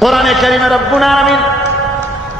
কোরআনে কারিমে রব্বুল আলামিন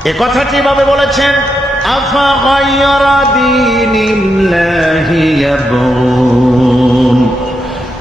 এ কথাটি ভাবে বলেছেন আফা গায়রা দীনিল্লাহি ইয়াবগুন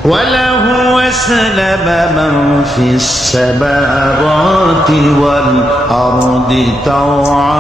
وله أسلم من في السماوات والأرض طوعا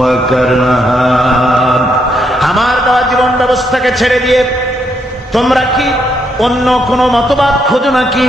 وكرها আমার দেওয়া জীবন ব্যবস্থাকে ছেড়ে দিয়ে তোমরা কি অন্য কোনো মতবাদ খোঁজো নাকি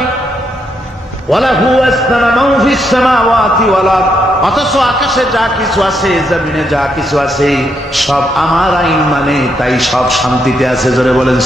অথচ আকাশে যা কিছু আছে, জমিনে যা কিছু আছে, সব আমার আইন মানে তাই সব শান্তিতে আছে, জোরে বলেন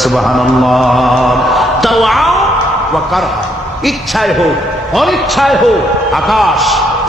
কারহা, ইচ্ছায় হোক, অনিচ্ছায় হোক, আকাশ,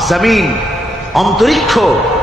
জমিন, অন্তরিক্ষ,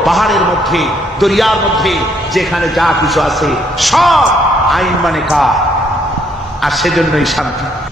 পাহাড়ের মধ্যে, দরিয়ার মধ্যে, যেখানে যা কিছু আছে, সব আইন মানে কার? আর সেজন্যই শান্তি।